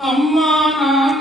ಅಮ್ಮ ನಾ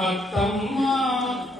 అత్తమ్మ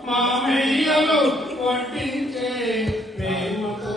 మామయ్యలు వడ్డించే ప్రేమతో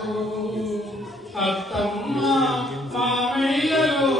అత్తమ్మ మామయ్యలు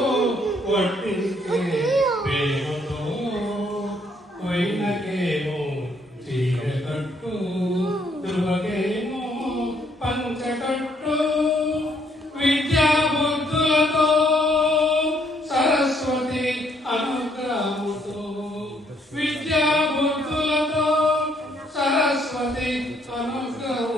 వడ్డించే ప్రేమతో పోయినకేమో చీర కట్టు దుర్వకేమో పంచకట్టు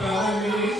para.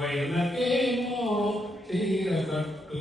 వైనకేమో తీరగట్టు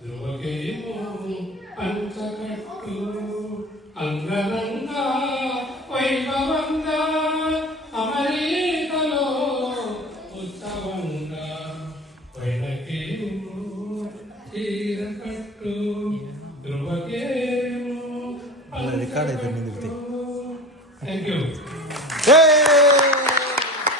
ధ్రువకేమో పంచగట్టు అంగరంగా వైభవంగా అమరీకలో ఉత్సవంగా వైనకేమో తీరగట్టు ధ్రువకేమో రికార్డ్ అయిపోయింది థ్యాంక్ యూ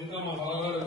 ఇంకా మా బావగారు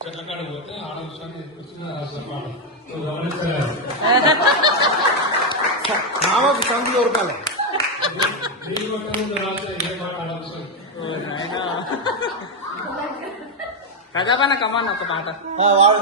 చెట్లకాడ పోతే ఆడ విషయాన్ని కృష్ణ రాశారు గమనిస్తారు మామకు సంగు దొరకాలి నీళ్ళు పట్టణంలో రాసే ఇదే మాట ఆడవచ్చు ప్రజాపాలన కమాన్ ఒక పాట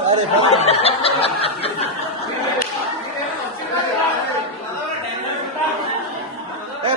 అరే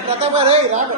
ప్రతాప రే రాడు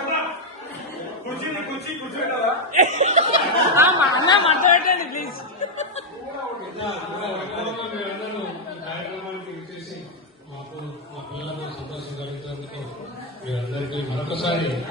sekali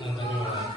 Antoniola.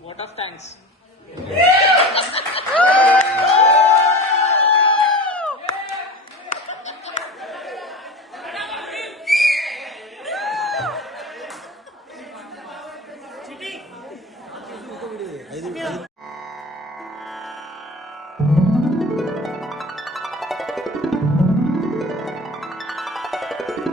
What of thanks?